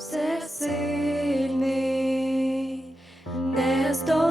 всесильний, нездоланий,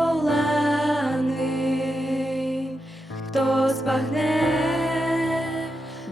хто збагне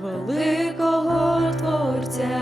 великого Творця.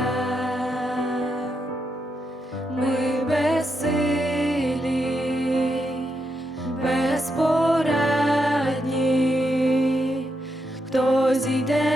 Ми безсилі, безпорадні, хто зійде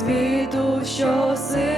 Світу, що сидить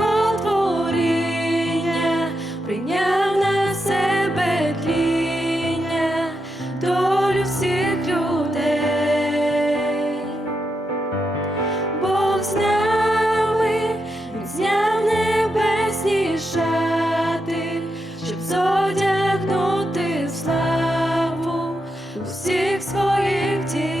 своїх дітей.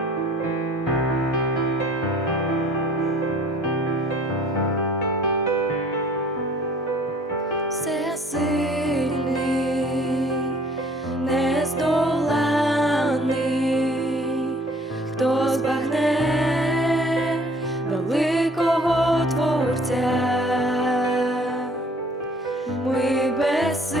Ми безсилі,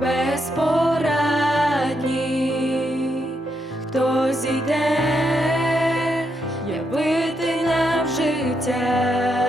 безпорадні, хто зійде нам життя.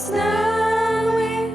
з нами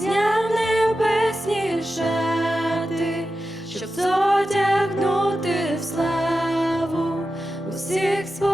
дня небеснішати, щоб зодягнути в славу усіх своїх.